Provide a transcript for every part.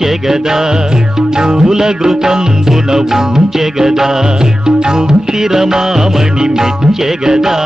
ఉంచెగదా. పూల గృహంబున ఉంచెగదా. ముక్తిరమామణి మెచ్చెగదా.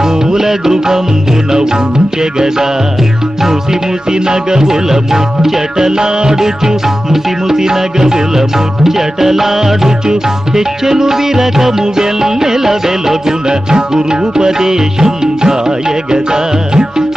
పూల గృహంబున ఉంచెగదా. ముసి ముసి నగవుల ముచ్చటలాడుచు ముసి ముసి నగవుల ముచ్చటలాడుచు. హెచ్చను విరకము వెన్నెల వెలగున గురుపదేశం భాయగదా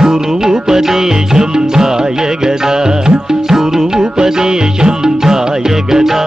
గురుపదేశం భాయగదా ఉపదేశం గురుపదేశం భాయగదా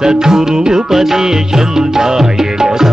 సద్గురుపదేశం భాయగదా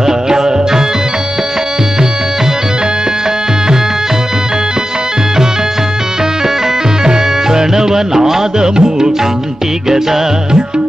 ప్రణవనాదము వింటిగదా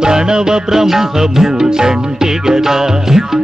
ప్రణవ బ్రహ్మము కంటిగదా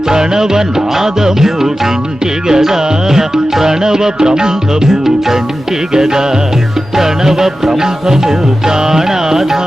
ప్రణవనాదము వింటిగదా ప్రణవ బ్రహ్మము కంటిగదా ప్రణవ బ్రహ్మము ప్రాణాధా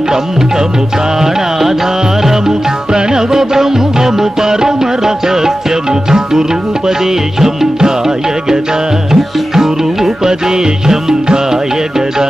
ప్రణవ బ్రహ్మము ప్రాణాధారము ప్రణవ బ్రహ్మము పరమ రహస్యము గురుపదేశం భాయగదా గురుపదేశం భాయగదా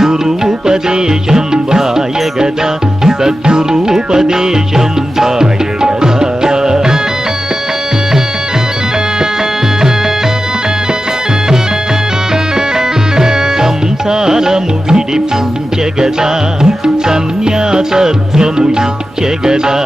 గురుపదేశం భాయగదా సద్గురుపదేశం సంసారము సన్యాసత్వము ఇచ్చగదా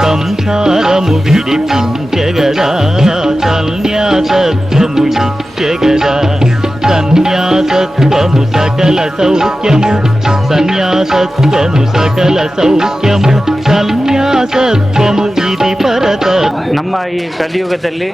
సంసారము విడిపించగదా సన్యాసత్వము ఇచ్చగదా సన్యాసత్వము సకల సౌఖ్యము సన్యాసత్వము సకల సౌఖ్యము సన్యాసత్వము ఇది పరత ನಮ್ಮ ಈ ಕಲಿಯುಗದಲ್ಲಿ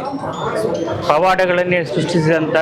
ಪವಾಡಗಳನ್ನೇ ಸೃಷ್ಟಿಸಿದಂಥ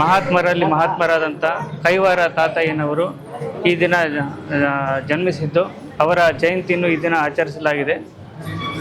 ಮಹಾತ್ಮರಲ್ಲಿ ಮಹಾತ್ಮರಾದಂಥ ಕೈವಾರ ತಾತಯ್ಯನವರು ಈ ದಿನ ಜನ್ಮಿಸಿದ್ದು. ಅವರ ಜಯಂತಿಯನ್ನು ಈ ದಿನ ಆಚರಿಸಲಾಗಿದೆ.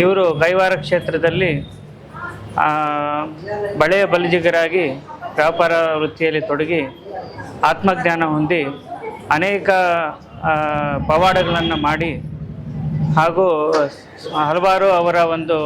ಇವರು ಕೈವಾರ ಕ್ಷೇತ್ರದಲ್ಲಿ ಬಳೆಯ ಬಲಿಜಿಗರಾಗಿ ವ್ಯಾಪಾರ ವೃತ್ತಿಯಲ್ಲಿ ತೊಡಗಿ ಆತ್ಮಜ್ಞಾನ ಹೊಂದಿ ಅನೇಕ ಪವಾಡಗಳನ್ನು ಮಾಡಿ ಹಾಗೂ ಹಲವಾರು ಅವರ ಒಂದು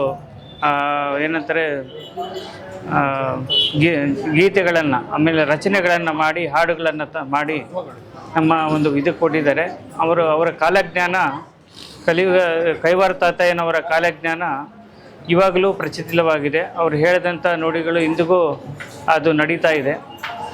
ಏನಂತಾರೆ ಗೀ, ಗೀತೆಗಳನ್ನು, ಆಮೇಲೆ ರಚನೆಗಳನ್ನು ಮಾಡಿ, ಹಾಡುಗಳನ್ನು ತ, ಮಾಡಿ ನಮ್ಮ ಒಂದು ಇದು ಕೊಟ್ಟಿದ್ದಾರೆ. ಅವರು, ಅವರ ಕಾಲಜ್ಞಾನ, ಕಲಿಯುಗ, ಕೈವಾರ ತಾತಯ್ಯನವರ ಕಾಲಜ್ಞಾನ ಇವಾಗಲೂ ಪ್ರಚಲಿತವಾಗಿದೆ. ಅವರು ಹೇಳಿದಂಥ ನುಡಿಗಳು ಇಂದಿಗೂ ಅದು ನಡೀತಾ ಇದೆ.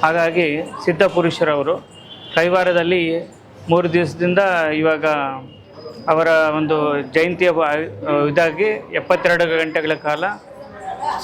ಹಾಗಾಗಿ ಸಿದ್ಧಪುರುಷರವರು ಕೈವಾರದಲ್ಲಿ ಮೂರು ದಿವಸದಿಂದ ಇವಾಗ ಅವರ ಒಂದು ಜಯಂತಿಯ ಇದಾಗಿ ಎಪ್ಪತ್ತೆರಡು ಗಂಟೆಗಳ ಕಾಲ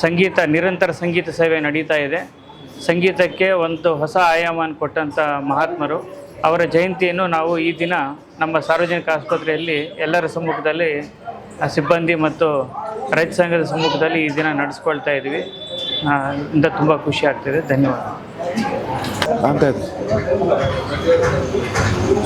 ಸಂಗೀತ ನಿರಂತರ ಸಂಗೀತ ಸೇವೆ ನಡೀತಾ ಇದೆ. ಸಂಗೀತಕ್ಕೆ ಒಂದು ಹೊಸ ಆಯಾಮವನ್ನು ಕೊಟ್ಟಂಥ ಮಹಾತ್ಮರು. ಅವರ ಜಯಂತಿಯನ್ನು ನಾವು ಈ ದಿನ ನಮ್ಮ ಸಾರ್ವಜನಿಕ ಆಸ್ಪತ್ರೆಯಲ್ಲಿ ಎಲ್ಲರ ಸಮ್ಮುಖದಲ್ಲಿ ಸಿಬ್ಬಂದಿ ಮತ್ತು ರೈತ ಸಂಘದ ಸಮ್ಮುಖದಲ್ಲಿ ಈ ದಿನ ನಡೆಸ್ಕೊಳ್ತಾ ಇದ್ದೀವಿ. ಆ, ಇಂದ ತುಂಬ ಖುಷಿ ಆಗ್ತಿದೆ. ಧನ್ಯವಾದ.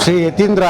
ಶ್ರೀ ಯತೀಂದ್ರ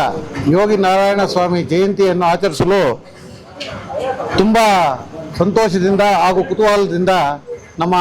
ಯೋಗಿ ನಾರಾಯಣ ಸ್ವಾಮಿ ಜಯಂತಿಯನ್ನು ಆಚರಿಸಲು ತುಂಬ ಸಂತೋಷದಿಂದ ಹಾಗೂ ಕುತೂಹಲದಿಂದ ನಮ್ಮ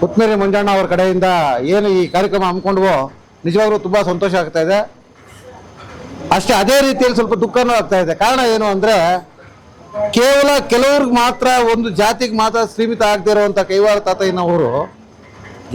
ಕೊತ್ಮೇರಿ ಮಂಜಣ್ಣ ಅವರ ಕಡೆಯಿಂದ ಏನು ಈ ಕಾರ್ಯಕ್ರಮ ಹಮ್ಮಿಕೊಂಡ್ವೋ, ನಿಜವಾಗ್ಲೂ ತುಂಬ ಸಂತೋಷ ಆಗ್ತಾ ಇದೆ. ಅಷ್ಟೇ ಅದೇ ರೀತಿಯಲ್ಲಿ ಸ್ವಲ್ಪ ದುಃಖನೂ ಆಗ್ತಾ ಇದೆ. ಕಾರಣ ಏನು ಅಂದರೆ, ಕೇವಲ ಕೆಲವ್ರಿಗೆ ಮಾತ್ರ, ಒಂದು ಜಾತಿಗೆ ಮಾತ್ರ ಸೀಮಿತ ಆಗದೇ ಇರುವಂಥ ಕೈವಾರ ತಾತಯ್ಯನವರು,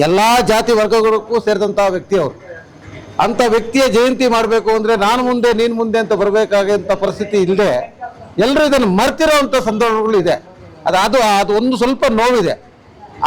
ಎಲ್ಲ ಜಾತಿ ವರ್ಗಗಳಿಗೂ ಸೇರಿದಂಥ ವ್ಯಕ್ತಿ ಅವರು ಅಂಥ ವ್ಯಕ್ತಿಯ ಜಯಂತಿ ಮಾಡಬೇಕು ಅಂದರೆ ನಾನು ಮುಂದೆ, ನೀನು ಮುಂದೆ ಅಂತ ಬರಬೇಕಾದಂಥ ಪರಿಸ್ಥಿತಿ ಇಲ್ಲದೆ ಎಲ್ಲರೂ ಇದನ್ನು ಮರ್ತಿರೋವಂಥ ಸಂದರ್ಭಗಳು ಇದೆ ಅದು ಅದು ಅದು ಒಂದು ಸ್ವಲ್ಪ ನೋವಿದೆ.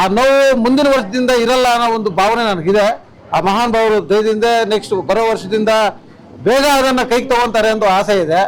ಆ ನೋವು ಮುಂದಿನ ವರ್ಷದಿಂದ ಇರಲ್ಲ ಅನ್ನೋ ಒಂದು ಭಾವನೆ ನನಗಿದೆ. ಆ ಮಹಾನ್ ಭಾವರು ದಯದಿಂದ ನೆಕ್ಸ್ಟ್ ಬರೋ ವರ್ಷದಿಂದ ಬೇಗ ಅದನ್ನು ಕೈಗೆ ತಗೊಂತಾರೆ ಅಂತ ಆಸೆ ಇದೆ.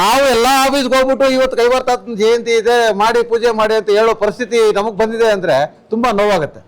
ನಾವು ಎಲ್ಲ ಆಫೀಸ್ಗೆ ಹೋಗ್ಬಿಟ್ಟು ಇವತ್ತು ಕೈವಾರ ತಾತನ ಜಯಂತಿ ಇದೆ, ಮಾಡಿ ಪೂಜೆ ಮಾಡಿ ಅಂತ ಹೇಳೋ ಪರಿಸ್ಥಿತಿ ನಮಗೆ ಬಂದಿದೆ ಅಂದರೆ ತುಂಬ ನೋವಾಗುತ್ತೆ.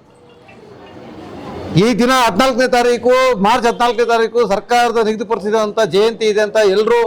ಈ ದಿನ ಹದಿನಾಲ್ಕನೇ ತಾರೀಕು, ಮಾರ್ಚ್ ಹದಿನಾಲ್ಕನೇ ತಾರೀಕು ಸರ್ಕಾರದ ನಿಗದಿಪಡಿಸಿದಂಥ ಜಯಂತಿ ಇದೆ ಅಂತ ಎಲ್ಲರೂ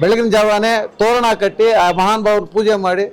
ಬೆಳಗಿನ ಜಾವಾನೆ ತೋರಣ ಕಟ್ಟಿ ಆ ಮಹಾನ್ ಭಾವ್ರ ಪೂಜೆ ಮಾಡಿ,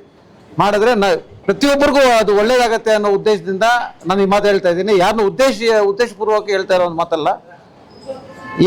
ಮಾಡಿದ್ರೆ ನ ಪ್ರತಿಯೊಬ್ಬರಿಗೂ ಅದು ಒಳ್ಳೇದಾಗತ್ತೆ ಅನ್ನೋ ಉದ್ದೇಶದಿಂದ ನಾನು ಈ ಮಾತು ಹೇಳ್ತಾ ಇದ್ದೀನಿ. ಯಾರನ್ನೂ ಉದ್ದೇಶ, ಉದ್ದೇಶಪೂರ್ವಕ ಹೇಳ್ತಾ ಇರೋ ಒಂದು ಮಾತಲ್ಲ.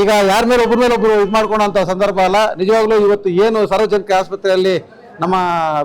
ಈಗ ಯಾರ ಮೇಲೆ ಒಬ್ಬರ ಮೇಲೆ ಒಬ್ಬರು ಇದು ಮಾಡ್ಕೊಳ್ಳೋಂಥ ಸಂದರ್ಭ ಅಲ್ಲ. ನಿಜವಾಗ್ಲೂ ಇವತ್ತು ಏನು ಸಾರ್ವಜನಿಕ ಆಸ್ಪತ್ರೆಯಲ್ಲಿ ನಮ್ಮ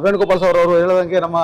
ವೇಣುಗೋಪಾಲ್ ಸರ್ ಅವರು ಹೇಳದಂಗೆ ನಮ್ಮ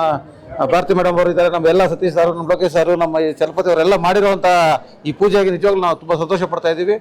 ಭಾರತಿ ಮೇಡಮ್ ಅವರು ಇದ್ದಾರೆ. ನಮ್ಮ ಎಲ್ಲ ಸತೀಶ್ ಸರ್, ನಮ್ಮ ಲೋಕೇಶ್ ಸರ್, ನಮ್ಮ ಈ ಚಲಪತಿ ಅವರೆಲ್ಲ ಮಾಡಿರುವಂಥ ಈ ಪೂಜೆಗೆ ನಿಜವಾಗ್ಲೂ ನಾವು ತುಂಬ ಸಂತೋಷ ಪಡ್ತಾ ಇದ್ದೀವಿ.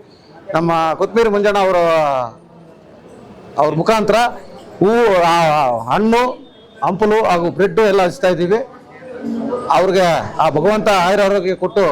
ನಮ್ಮ ಕೊತ್ಮೀರಿ ಮಂಜಣ್ಣ ಅವರ, ಅವ್ರ ಮುಖಾಂತರ ಹೂವು ಹಣ್ಣು, ಹಂಪಲು ಹಾಗೂ ಬ್ರೆಡ್ಡು ಎಲ್ಲ ಹಚ್ತಾ ಇದ್ದೀವಿ. ಅವ್ರಿಗೆ, ಆ ಭಗವಂತ ಆಯುರ ಆರೋಗ್ಯ ಕೊಟ್ಟು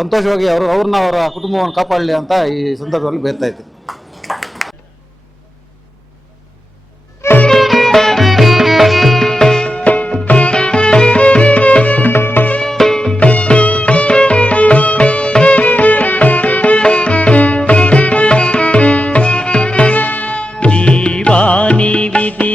ಸಂತೋಷವಾಗಿ ಅವರು, ಅವ್ರನ್ನ ಅವರ ಕುಟುಂಬವನ್ನು ಕಾಪಾಡಲಿ ಅಂತ ಈ ಸಂದರ್ಭದಲ್ಲಿ ಬೇರ್ತಾ ಇದ್ದೀನಿ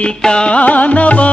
ఇంటి కానవా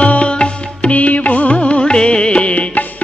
నీవుడే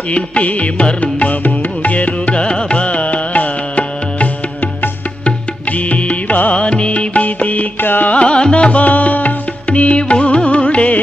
ఇంటి మర్మము ఎరుగవా? జీవాని విధి కానవా? నీవుడే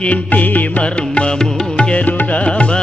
ఇంటి మర్మము ఎరుగవా?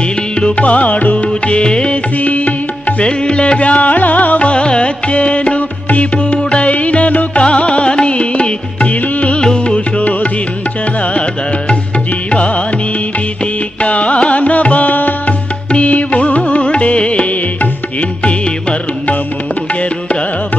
ఇల్లు పాడు చేసి వెళ్ళ వ్యాళ వచ్చేను ఇప్పుడు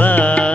ಶಿವಾ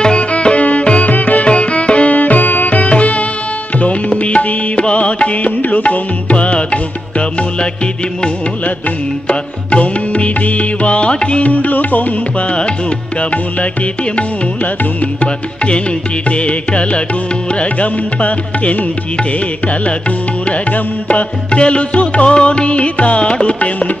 వాకిండ్లు కొంప దుఃఖములకిది మూల దుంప తొమ్మిది వాకిండ్లు కొంప దుఃఖములకిది మూల దుంప ఎంచితే కలగూరగంప ఎంచితే కలగూరగంప. తెలుసుకోని తాడు తెంప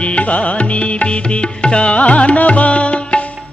జీవాని విధి కానవా?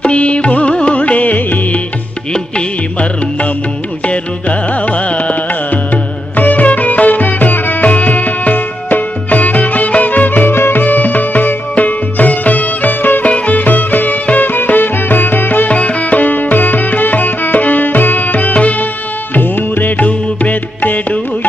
నీవుండే ఇంటి మర్మము ఎరుగా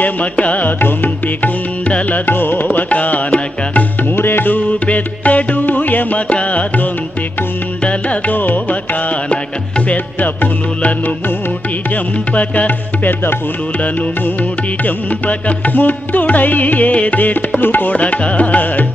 ఎమక దొంతి కుండల దోవ కానక మూరెడు బెత్తెడు ఎమక దొంతి కుండల దోవ కానక పెద్ద పులులను మూటి జంపక పెద్ద పులులను మూటి జంపక ముక్తుడయ్యేదెట్లు కొడక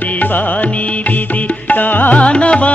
జీవాని విధి కానవా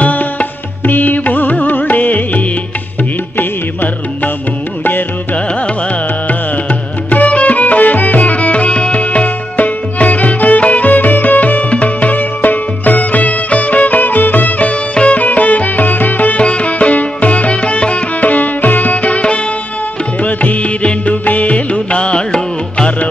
నీవుండే ఇంటి మర్మము.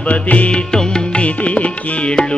అరవది తొమ్మిది కీళ్ళు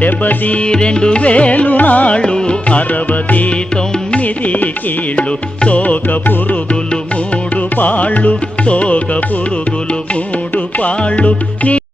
డెబ్బది రెండు వేలు నాళ్ళు అరవది తొమ్మిది కీళ్ళు తోక పురుగులు మూడు పాళ్ళు తోక పురుగులు మూడు పాళ్ళు